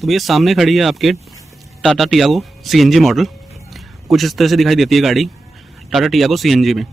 तो भैया, सामने खड़ी है आपके टाटा टियागो सीएनजी मॉडल। कुछ इस तरह से दिखाई देती है गाड़ी, टाटा टियागो सीएनजी में।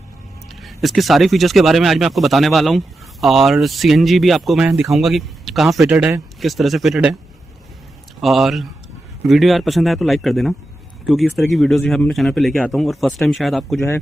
इसके सारे फीचर्स के बारे में आज मैं आपको बताने वाला हूँ, और सीएनजी भी आपको मैं दिखाऊँगा कि कहाँ फिटेड है, किस तरह से फिटेड है। और वीडियो यार पसंद आए तो लाइक कर देना, क्योंकि इस तरह की वीडियोस जो है अपने चैनल पे लेके आता हूँ, और फ़र्स्ट टाइम शायद आपको जो है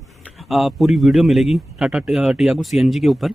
पूरी वीडियो मिलेगी टाटा टियागो सीएनजी के ऊपर।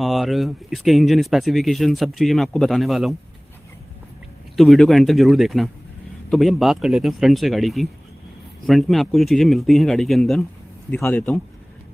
और इसके इंजन स्पेसिफिकेशन सब चीज़ें मैं आपको बताने वाला हूँ। तो वीडियो को एंड तक ज़रूर देखना। तो भैया, बात कर लेते हैं फ्रंट से गाड़ी की। फ्रंट में आपको जो चीज़ें मिलती हैं गाड़ी के अंदर, दिखा देता हूँ।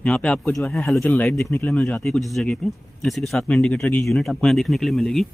यहाँ पे आपको जो है हेलोजन लाइट देखने के लिए मिल जाती है कुछ इस जगह पे। जैसे कि साथ में इंडिकेटर की यूनिट आपको यहाँ देखने के लिए मिलेगी।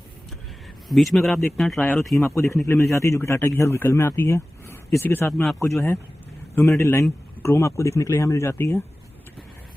बीच में अगर आप देखते हैं ट्रायरो थीम आपको देखने के लिए मिल जाती है, जो कि टाटा की हर व्हीकल में आती है। इसी के साथ में आपको जो है ह्यूमिनिटी लाइन क्रोम आपको देखने के लिए यहाँ मिल जाती है।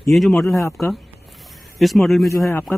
ये जो मॉडल है आपका, इस मॉडल में जो है आपका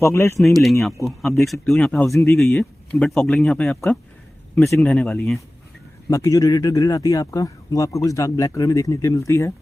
फॉगलाइट्स नहीं मिलेंगी आपको। आप देख सकते हो, यहाँ पर हाउसिंग दी गई है। बट फॉगलिंग यहाँ पे आपका मिसिंग रहने वाली है। बाकी जो रेडिएटर ग्रिल आती है आपका, वो आपको कुछ डार्क ब्लैक कलर में देखने के लिए मिलती है।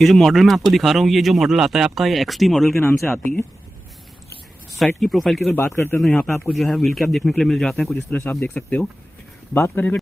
ये जो मॉडल मैं आपको दिखा रहा हूँ, ये जो मॉडल आता है आपका, ये एक्सटी मॉडल के नाम से आती है। साइड की प्रोफ़ाइल की अगर बात करते हैं तो यहाँ पे आपको जो है व्हील कैप देखने के लिए मिल जाते हैं, कुछ इस तरह से आप देख सकते हो। बात करेंगे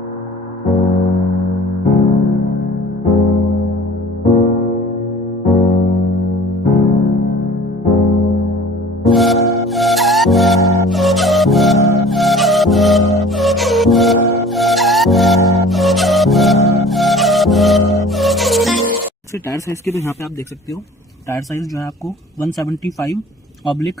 टायर साइज़ की तो यहाँ पे आप देख सकते हो। टायर साइज़ जो है आपको 175 seventy five oblique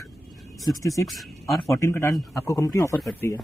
sixty six R fourteen का टायर आपको कंपनी ऑफ़र करती है।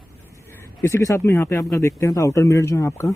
इसी के साथ में यहाँ पे आप अगर देखते हैं तो आउटर मिरर जो है आपका,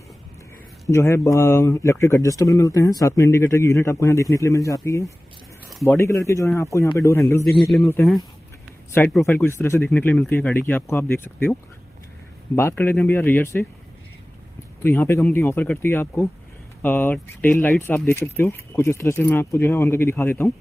जो है इलेक्ट्रिक एडजस्टेबल मिलते हैं। साथ में इंडिकेटर की यूनिट आपको यहाँ देखने के लिए मिल जाती है। बॉडी कलर के जो है आपको यहाँ पे डोर हैंडल्स देखने के लिए मिलते हैं। साइड प्रोफ़ाइल कुछ इस तरह से देखने के लिए मिलती है गाड़ी की, आपको आप देख सकते हो। बात कर लेते हैं भैया रियर से। तो यहाँ पे कंपनी ऑफ़र करती है आपको टेल लाइट्स आप देख सकते हो। कुछ इस तरह से मैं आपको जो है ऑन करके दिखा देता हूँ।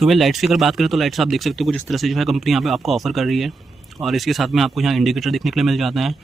तो भाई लाइट्स की अगर बात करें तो लाइट्स आप देख सकते हो, कुछ इस तरह से जो है कंपनी यहाँ पे आपको ऑफ़र कर रही है। और इसके साथ में आपको यहाँ इंडिकेटर देखने के लिए मिल जाता है।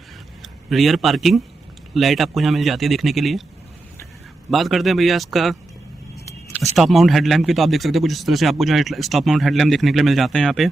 रियर पार्किंग लाइट आपको यहाँ मिल जाती है देखने के लिए। बात करते हैं भैया इसका स्टॉप माउंट हेडलैम्प की। तो आप देख सकते हो कुछ इस तरह से आपको जो है स्टॉप माउंट हेडलैम्प देखने के लिए मिल जाता है यहाँ पे।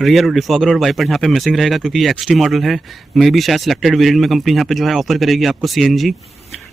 रियर डिफॉगर और वाइपर यहाँ पे मिसिंग रहेगा क्योंकि ये एक्सटी मॉडल है। मे बी शायद सिलेक्टेड वेरिएंट में कंपनी यहाँ पे जो है ऑफ़र करेगी आपको सीएनजी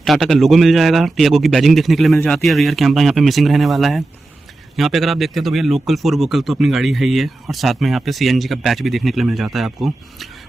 टाटा का लोगो मिल जाएगा, टियागो की बैजिंग देखने के लिए मिल जाती है रियर कैमरा यहाँ पे मिसिंग रहने वाला है। यहाँ पे अगर आप देखते हैं तो भैया लोकल फोर वोकल तो अपनी गाड़ी है ही है, और साथ में यहाँ पे सीएनजी का बैच भी देखने के लिए मिल जाता है आपको।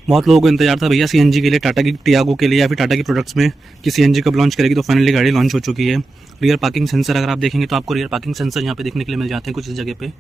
बहुत लोगों को इंतज़ार था भैया सीएनजी के लिए, टाटा की, टियागो के लिए या फिर टाटा की प्रोडक्ट्स में कि सीएनजी कब लॉन्च करेगी तो फाइनली गाड़ी लॉन्च हो चुकी है। रियर पार्किंग सेंसर अगर आप देखेंगे तो आपको रियर पार्किंग सेंसर यहाँ पे देखने के लिए मिल जाते हैं कुछ इस जगह पे।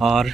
और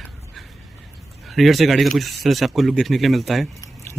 रियर से गाड़ी का कुछ इस तरह से आपको लुक देखने के लिए मिलता है।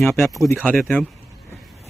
यहाँ पे आपको दिखा देते हैं अब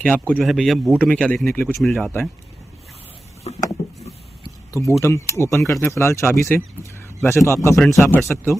कि आपको जो है भैया बूट में क्या देखने के लिए कुछ मिल जाता है। तो बूट हम ओपन करते हैं फ़िलहाल चाबी से। वैसे तो आपका फ्रंट साफ़ कर सकते हो।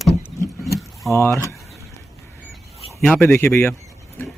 और यहाँ पे देखिए भैया,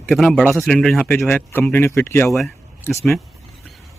कितना बड़ा सा सिलेंडर यहाँ पे जो है कंपनी ने फिट किया हुआ है इसमें।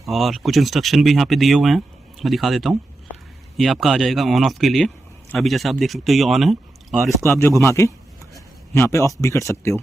और कुछ इंस्ट्रक्शन भी यहाँ पे दिए हुए हैं, मैं दिखा देता हूँ। ये आपका आ जाएगा ऑन ऑफ़ के लिए। अभी जैसे आप देख सकते हो ये ऑन है, और इसको आप जो घुमा के यहाँ पे ऑफ़ भी कर सकते हो।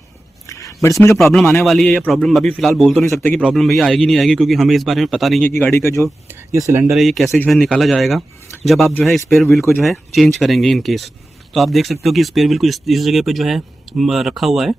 बट इसमें जो प्रॉब्लम आने वाली है, या प्रॉब्लम अभी फ़िलहाल बोल तो नहीं सकते कि प्रॉब्लम भैया आएगी नहीं आएगी, क्योंकि हमें इस बारे में पता नहीं है कि गाड़ी का जो ये सिलेंडर है, ये कैसे जो है निकाला जाएगा, जब आप जो है स्पेयर व्हील को जो है चेंज करेंगे इन केस तो आप देख सकते हो कि स्पेयर व्हील को इस जगह पर जो है रखा हुआ है,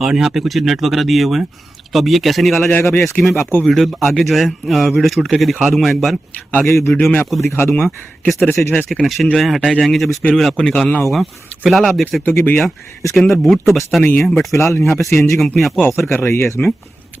और यहाँ पे कुछ नेट वगैरह दिए हुए हैं। तो अब ये कैसे निकाला जाएगा भैया? इसकी मैं आपको वीडियो आगे जो है वीडियो शूट करके दिखा दूँगा एक बार। आगे वीडियो में आपको दिखा दूँगा किस तरह से जो है इसके कनेक्शन जो है हटाए जाएँगे, जब स्पेयर व्हील आपको निकालना होगा। फ़िलहाल आप देख सकते हो कि भैया, इसके अंदर बूट तो बसता नहीं है बट फ़िलहाल यहाँ पे सीएनजी कंपनी आपको ऑफ़र कर रही है इसमें।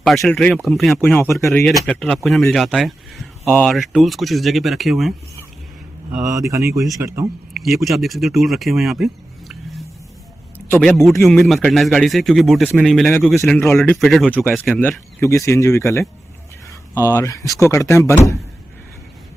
पार्सल ट्रे कंपनी आपको यहाँ ऑफ़र कर रही है रिफ्लेक्टर आपको यहाँ मिल जाता है। और टूल्स कुछ इस जगह पे रखे हुए हैं। दिखाने की कोशिश करता हूँ। ये कुछ आप देख सकते हो टूल रखे हुए हैं यहाँ पे। तो भैया बूट की उम्मीद मत करना इस गाड़ी से, क्योंकि बूट इसमें नहीं मिलेगा, क्योंकि सिलेंडर ऑलरेडी फिटेड हो चुका है इसके अंदर, क्योंकि सी व्हीकल है। और इसको करते हैं बंद।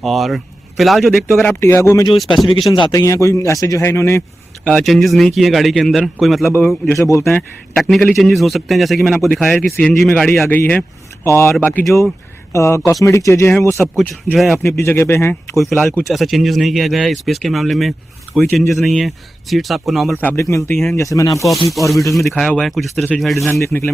और फ़िलहाल जो देखते हो, अगर आप टियागो में जो स्पेसिफिकेशंस आते हैं कोई ऐसे जो है इन्होंने चेंजेस नहीं किए गाड़ी के अंदर, कोई मतलब जैसे बोलते हैं टेक्निकली चेंजेस हो सकते हैं, जैसे कि मैंने आपको दिखाया है कि सीएनजी में गाड़ी आ गई है। और बाकी जो कॉस्मेटिक चीज़ें हैं, वो सब कुछ जो है अपनी अपनी जगह पे हैं। कोई फ़िलहाल कुछ ऐसा चेंजेस नहीं किया गया है। स्पेस के मामले में कोई चेंजेस नहीं है। सीट्स आपको नॉर्मल फैब्रिक मिलती हैं। जैसे मैंने आपको अपनी और वीडियोज़ में दिखाया हुआ है, कुछ इस तरह से जो है डिज़ाइन देखने के लिए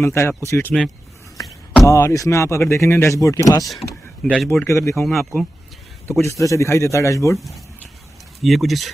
मिलता है आपको सीट्स में। और इसमें आप अगर देखेंगे डैशबोर्ड के पास डैशबोर्ड के अगर दिखाऊँ मैं आपको तो कुछ इस तरह से दिखाई देता है डैशबोर्ड ये कुछ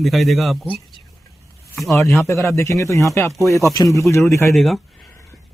दिखाई देगा आपको। और यहाँ पे अगर आप देखेंगे तो यहाँ पे आपको एक ऑप्शन बिल्कुल ज़रूर दिखाई देगा।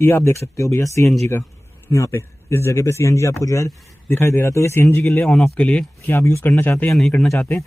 ये आप देख सकते हो भैया सीएनजी का। यहाँ पे। इस जगह पे सीएनजी आपको जो है दिखाई दे रहा है। तो ये सीएनजी के लिए ऑन ऑफ़ के लिए कि आप यूज़ करना चाहते हैं या नहीं करना चाहते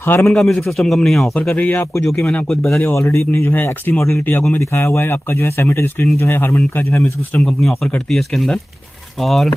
हारमन का म्यूज़िक सिस्टम कंपनी यहाँ ऑफ़र कर रही है आपको, जो कि मैंने आपको बता दिया ऑलरेडी अपनी जो है एक्सटी मॉडल टियागो में दिखाया हुआ है। आपका जो है सेमी स्क्रीन जो है हारमन का जो है म्यूज़िक सिस्टम कंपनी ऑफ़र करती है इसके अंदर। और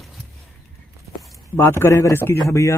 बात करें अगर इसकी जो है भैया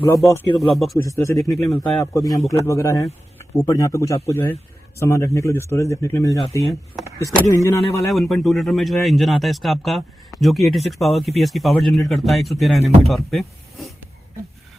ग्लोब बॉक्स की तो ग्लोब बॉक्स कुछ इस तरह से देखने के लिए मिलता है। आपको अभी यहाँ बुकलेट वगैरह है। ऊपर जहाँ पे कुछ आपको जो है सामान रखने के लिए स्टोरेज देखने के लिए मिल जाती है। इसका जो इंजन आने वाला है 1.2 लीटर में जो है इंजन आता है इसका आपका, जो कि 86 पावर की पीएस की पावर जनरेट करता है 113 एनएम की टॉर्क पे।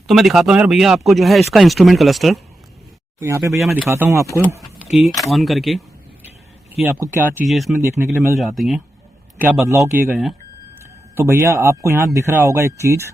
तो मैं दिखाता हूँ यार भैया आपको जो है इसका इंस्ट्रूमेंट क्लस्टर तो यहाँ पे भैया मैं दिखाता हूँ आपको कि ऑन करके कि आपको क्या चीज़ें इसमें देखने के लिए मिल जाती हैं, क्या बदलाव किए गए हैं। तो भैया आपको यहाँ दिख रहा होगा एक चीज़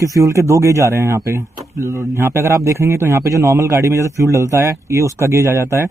कि फ्यूल के दो गेज आ रहे हैं यहाँ पे। यहाँ पे अगर आप देखेंगे तो यहाँ पे जो नॉर्मल गाड़ी में जैसे फ्यूल डलता है, ये उसका गेज आ जाता है।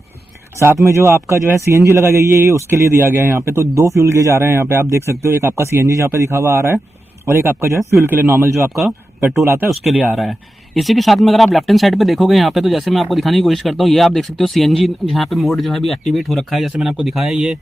साथ में जो आपका जो है सीएनजी लगा गई है, ये उसके लिए दिया गया है यहाँ पे। तो दो फ्यूल गेज आ रहे हैं यहाँ पे, आप देख सकते हो। एक आपका सीएनजी यहाँ पे दिखा हुआ आ रहा है और एक आपका जो है फ्यूल के लिए नॉर्मल जो आपका पेट्रोल आता है, उसके लिए आ रहा है। इसी के साथ में अगर आप लेफ़्ट हैंड साइड पे देखोगे यहाँ पे तो जैसे मैं आपको दिखाने की कोशिश करता हूँ, ये आप देख सकते हो सीएनजी यहाँ पे मोड जो है एक्टिवेट हो रखा है, जैसे मैंने आपको दिखाया, ये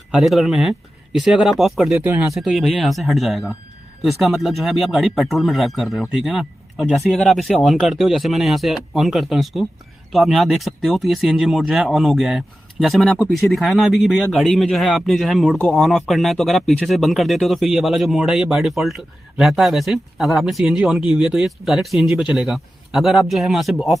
हरे कलर में है। इसे अगर आप ऑफ़ कर देते हो यहाँ से तो ये भैया यहाँ से हट जाएगा। तो इसका मतलब जो है अभी आप गाड़ी पेट्रोल में ड्राइव कर रहे हो, ठीक है ना? और जैसे ही अगर आप इसे ऑन करते हो, जैसे मैंने यहाँ से ऑन करता हूँ इसको तो आप यहाँ देख सकते हो तो ये सीएनजी मोड जो है ऑन हो गया है। जैसे मैंने आपको पीछे दिखाया ना अभी कि भैया गाड़ी में जो है आपने जो है मोड को ऑन ऑफ़ करना है तो अगर आप पीछे से बंद कर देते हो तो फिर ये वाला जो मोड है ये बाय डिफ़ॉल्ट रहता है वैसे। अगर आपने सीएनजी ऑन की हुई है तो ये डायरेक्ट सीएनजी पे चलेगा। अगर आप जो है वहाँ से ऑफ़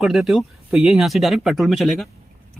कर देते हो तो ये यहाँ से डायरेक्ट पेट्रोल में चलेगा।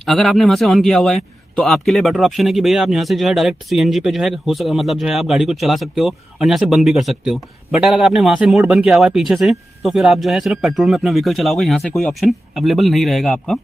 अगर आपने वहाँ से ऑन किया हुआ है तो आपके लिए बेटर ऑप्शन है कि भैया आप यहाँ से जो है डायरेक्ट सीएनजी पे जो है हो सक मतलब जो है आप गाड़ी को चला सकते हो और यहाँ से बंद भी कर सकते हो। बट अगर आपने वहाँ से मोड बंद किया हुआ है पीछे से तो फिर आप जो है सिर्फ़ पेट्रोल में अपना व्हीकल चलाओगे, यहाँ से कोई ऑप्शन अवेलेबल नहीं रहेगा आपका।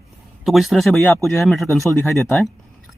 तो कुछ तरह से भैया आपको जो है मीटर कंसोल दिखाई देता है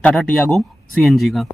टाटा टियागो सीएनजी का।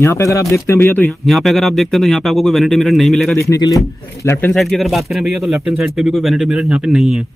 यहाँ पे अगर आप देखते हैं भैया तो यहाँ पे अगर आप देखते हैं तो यहाँ पे आपको कोई वैनिटी मिरर नहीं मिलेगा देखने के लिए। लेफ़्ट हैंड साइड की अगर बात करें भैया तो लेफ़्ट हैंड साइड पे भी कोई वैनिटी मिरर यहाँ पे नहीं है।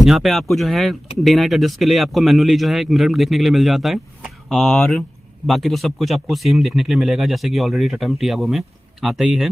यहाँ पे आपको जो है डे नाइट एडजस्ट के लिए आपको मैनुअली जो है एक मिरर देखने के लिए मिल जाता है। और बाकी तो सब कुछ आपको सेम देखने के लिए मिलेगा, जैसे कि ऑलरेडी टटम टियागो में आता ही है।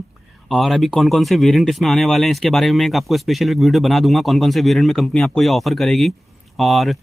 और अभी कौन कौन से वेरिएंट इसमें आने वाले हैं, इसके बारे में आपको स्पेशल एक वीडियो बना दूँगा कौन कौन से वेरिएंट में कंपनी आपको ये ऑफ़र करेगी। और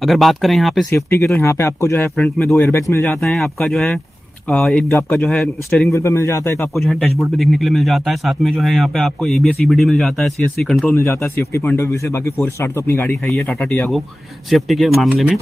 अगर बात करें यहाँ पे सेफ्टी की तो यहाँ पे आपको जो है फ्रंट में दो एयरबैग्स मिल जाते हैं। आपका जो है एक आपका जो है स्टेयरिंग व्हील पे मिल जाता है, एक आपको जो है डैशबोर्ड पे देखने के लिए मिल जाता है। साथ में जो है यहाँ पे आपको एबीएस ईबीडी मिल जाता है सीएससी कंट्रोल मिल जाता है सेफ्टी पॉइंट ऑफ़ व्यू से। बाकी फोर स्टार तो अपनी गाड़ी है ही है टाटा टियागो सेफ्टी के मामले में।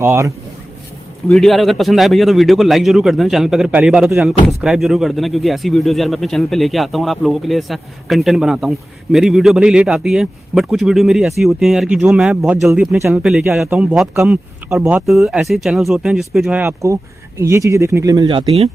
और वीडियो यार अगर पसंद आए भैया तो वीडियो को लाइक ज़रूर कर देना चैनल पर अगर पहली बार हो तो चैनल को सब्सक्राइब ज़रूर कर देना, क्योंकि ऐसी वीडियोज़ यार मैं अपने चैनल पे लेके आता हूँ और आप लोगों के लिए ऐसा कंटेंट बनाता हूँ। मेरी वीडियो भले ही लेट आती है बट कुछ वीडियो मेरी ऐसी होती है यार कि जो मैं बहुत जल्दी अपने चैनल पर लेके आ जाता हूँ, बहुत कम और बहुत ऐसे चैनल्स होते हैं जिसपे जो है आपको ये चीज़ें देखने के लिए मिल जाती हैं।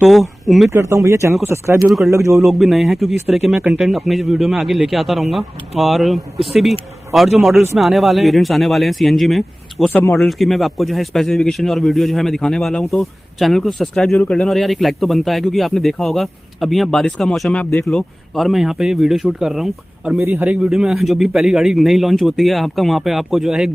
तो उम्मीद करता हूँ भैया चैनल को सब्सक्राइब ज़रूर कर लो, जो लोग भी नए हैं, क्योंकि इस तरह के मैं कंटेंट अपने वीडियो में आगे लेके आता रहूँगा। और इससे भी और जो मॉडल्स में आने वाले हैं वेरियंट्स आने वाले हैं सीएनजी में वो सब मॉडल्स की मैं आपको जो है स्पेसिफिकेशन और वीडियो जो है मैं दिखाने वाला हूँ तो चैनल को सब्सक्राइब ज़रूर कर लेना और यार एक लाइक तो बनता है, क्योंकि आपने देखा होगा अभी यहाँ बारिश का मौसम है, आप देख लो, और मैं यहाँ पे वीडियो शूट कर रहा हूँ, और मेरी हर एक वीडियो में जो भी पहली गाड़ी नई लॉन्च होती है, आपका वहाँ पे आपको जो है एक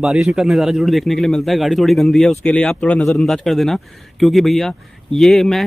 बारिश का नज़ारा ज़रूर देखने के लिए मिलता है, गाड़ी थोड़ी गंदी है, उसके लिए आप थोड़ा नज़रअंदाज कर देना, क्योंकि भैया ये मैं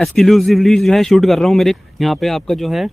एक्सक्लूसिवली जो है शूट कर रहा हूँ, मेरे यहाँ पे आपका जो है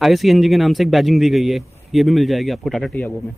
आईसीएनजी के नाम से एक बैजिंग दी गई है, ये भी मिल जाएगी आपको टाटा टियागो में।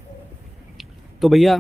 तो भैया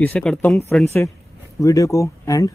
इसे करता हूँ फ्रेंड से वीडियो को एंड।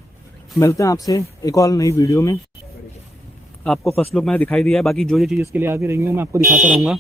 मिलते हैं आपसे एक और नई वीडियो में। आपको फ़र्स्ट लुक मैंने दिखाई दिया है, बाकी जो जो चीज़ इसके लिए आती रहेंगी मैं आपको दिखाता रहूँगा।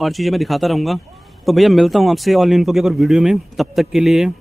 और चीज़ें मैं दिखाता रहूँगा। तो भैया, मिलता हूँ आपसे ऑल इन्फो एक और वीडियो में। तब तक के लिए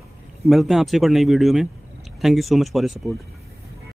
मिलते हैं आपसे एक और नई वीडियो में। Thank you so much for your support